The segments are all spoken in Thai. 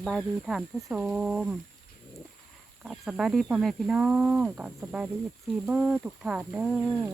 บสบายดีท่านผู้ชมกับสบายดีพ่อแม่พี่น้องกับสบายดีเอฟซีเบอร์ทุกถาดเด้อ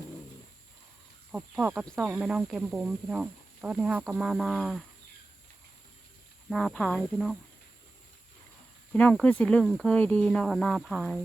พบพ่อกับส่องแม่น้องเกมบุ๋มพี่น้อง ตอนนี้เราก็มานานาพายพี่น้อง พี่น้องคือสิลึงเคยดีเนาะนาพาย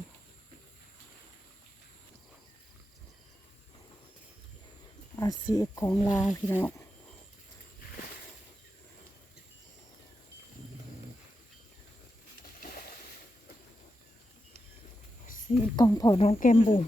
อาชีพของเราพี่น้อง สีกองเผาน้องแก้มบุ๋ม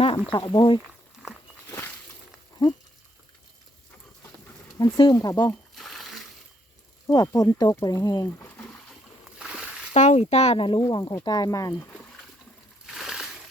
น้ำขาวโบยมันซึมค่ะบ่เพราะว่าฝนตกไปแหงเต้าอีต้านะรู้วังขอกายมาน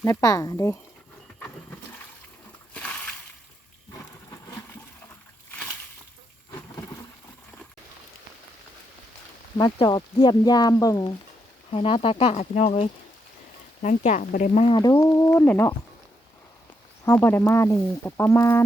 ในป่าเด้มาจอดเยี่ยมยามเบิ่ง ให้หน้าตากะพี่น้องเลยหลังจากบไดมาโดนเลยเนาะเฮาบไดมานี่ก็ประมาณ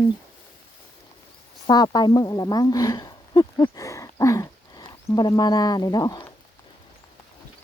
ซาไปลายมื้อละมั้งบไดมานาเลยเนาะ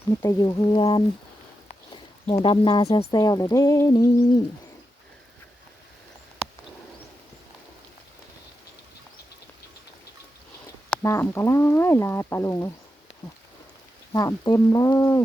มีแต่อยู่เฮือนหมูดำนาเซลๆเลยเด้นี่น้ำก็หลายหลปลาลงเลย น้ำเต็มเลย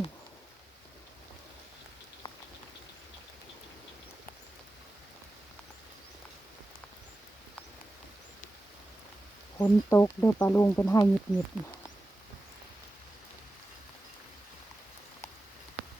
ฝนตกเด้อปลาลุงเป็นไห้หยิบหยิบ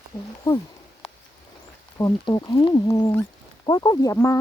โอ้ยฝนตกแห้งแหงก็ก็เหยียบมา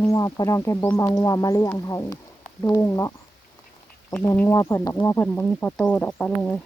งัวพอน้องแกบมเอางัวมาเลี้ยงให้ลุงเนาะเอาเงินงัวเพิ่นดอกงัวเพิ่นบ่มีพอโตดอกปลาลุงเลย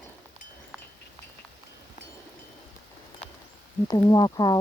มีแต่งัวเขา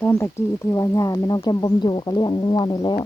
ตอนตะกี้ที่ว่าหญ้าแม่น้องแกมบมอยู่ก็เลี้ยงงัวนี่แล้ว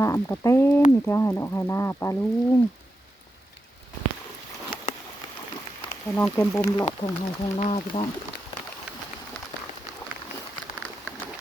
น้ำก็เต็มมีแถวให้นอกให้หน้าปลาลุงพอน้องแกมบมเลาะทางให้ทางหน้าพี่น้อง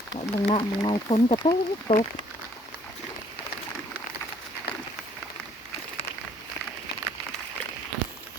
เลาะเบางหน้าบางในฝนก็ตกตก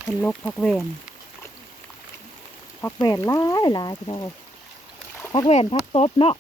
เป็นลกพักแหวนพักแหวนหลายหลายพี่น้องพักแหวนพักตบเนาะ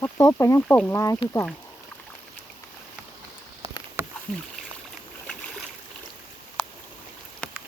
พักตบไปยังโป่งลายคือเก่า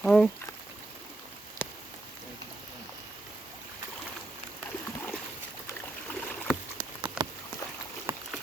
เฮ้ย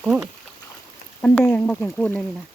โอ้ยมันแดงบอกอย่างคุณเลยนี่นะ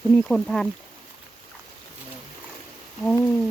จะมีคนพันเออ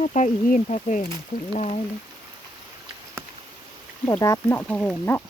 ป้าไปอีหินพาเวนขึ้นลายเลยบ่ดับเนาะพาเวนเนาะ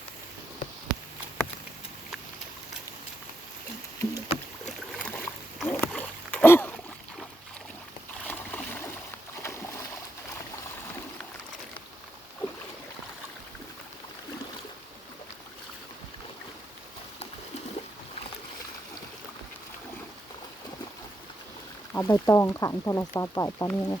เอาใบตองขังโทรศัพท์ไปปานนี้เลย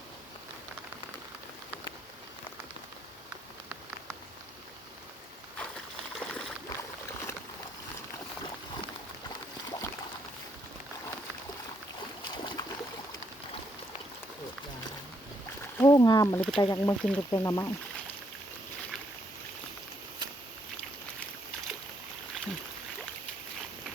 โอ้งามอะไรไปแต่อยากเมืองกินกับเป็นละไม้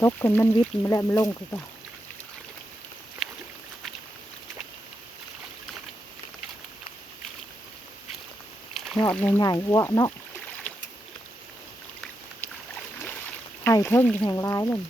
ตกขึ้นมันวิทย์มาแล้วมันลงคือเกัน ยอดใหญ่ๆวะเนาะไข่เทิงแห่งร้ายเลย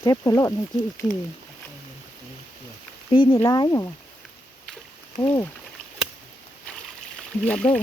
เจ็บกระโลดในกี่อีกกี่ปีนี่ร้ายอย่างวะโอ้เหยียบเด้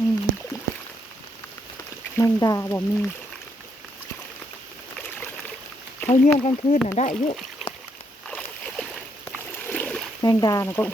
มแมงดาบ่มีเขาเยี่ยงกลางคืนน่ะได้เยอะแมงดานะก็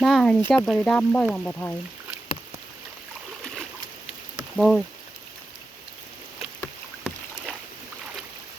หน้านี่เจ้าบริดำบ่อย่างบ่ไทยโบย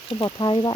ก็บ่ไทยได้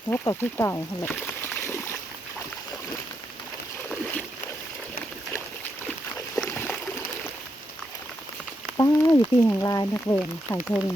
น กกับที่เก่าหั่นแหละป้าอยู่ที่แห่งลายนักเวนใส่เทง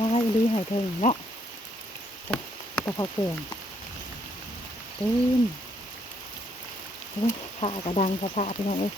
ลายอีหลีหายเทิงเนาะแต่แต่เขาเก่งเต็มโอ้ยผ้ากระดังผ้าผ้าพี่น้องเอ้ย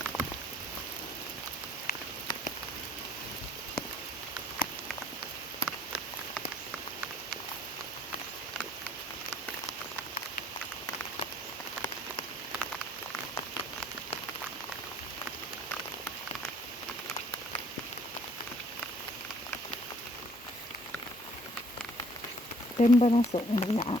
เต็มไปทั้งสงบางอย่าง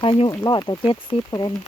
พายุรอดแต่เจ็ดสิบไปเลยนี่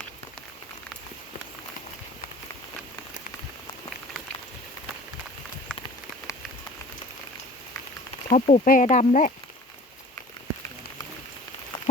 เขาปูแปรดำแล้ว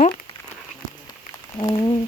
ฮะ เออ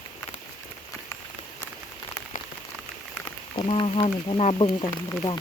ตะนา ห้านี่ตะนาบึงกันบริดาม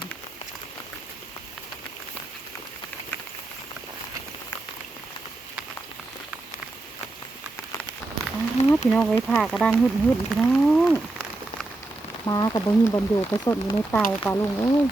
อ้าพี่น้องไว้ผ่ากระดังหึดหึดพี่น้องมากับบ่มีบนอยู่ไปสดอยู่ในเตาปลาลุงเอ้ย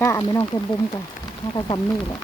กะไม่น้องเค็มบุมกันน่าจะจำนี่แหละ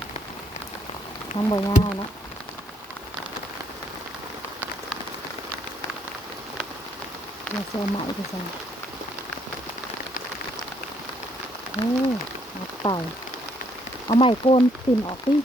น้องใบ่ยาวเนาะเราเสื้อไหมไปใส่ โอ้อัดเต่าเอาไม้โกนปิ่นออกดิ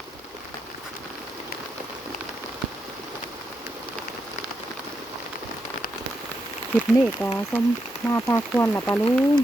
คลิปนี้ก็ส้มมาพาควรละปลาลุง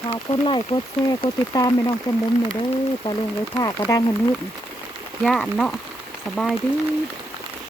ขากดไลค์กดแชร์กดติดตามไม่น้องจำมุมเนี่ยเด้อปลาลุงไว้ผ่ากระดังเงินหึดย่านเนาะสบายดี